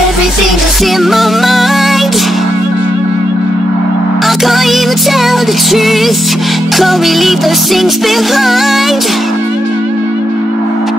everything just in my mind. I can't even tell the truth. Can't we leave those things behind.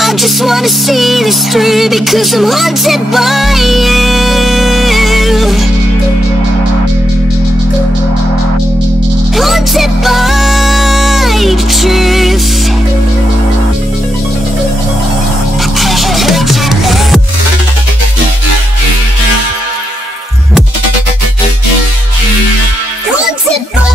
I just wanna see this through Because I'm haunted by you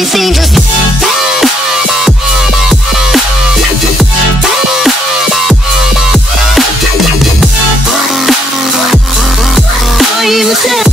everything just the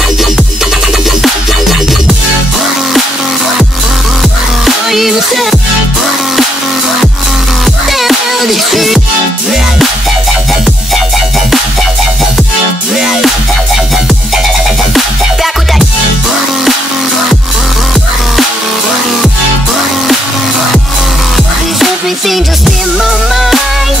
everything just in my mind?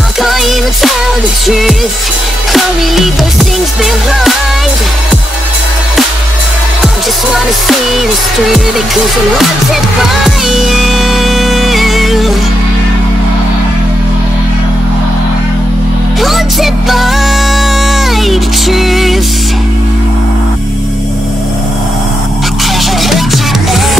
I can't even tell the truth Can't leave those things behind? I just wanna see this through Because I'm haunted by you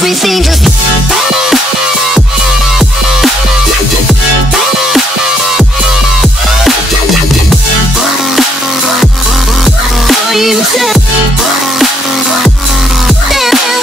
everything just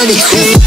Truth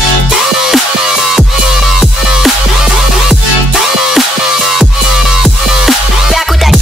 Back with that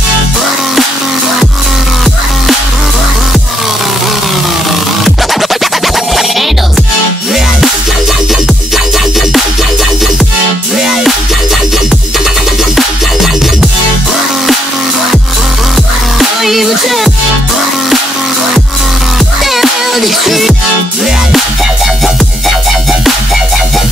Handles?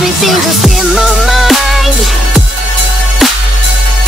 Everything just in my mind?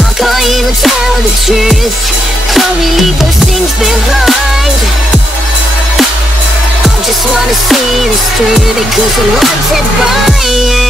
I can't even tell the truth Can't we leave those things behind? I just wanna see this through Because I'm haunted by you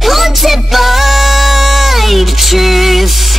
Haunted by the truth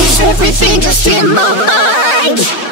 Is everything just in my mind?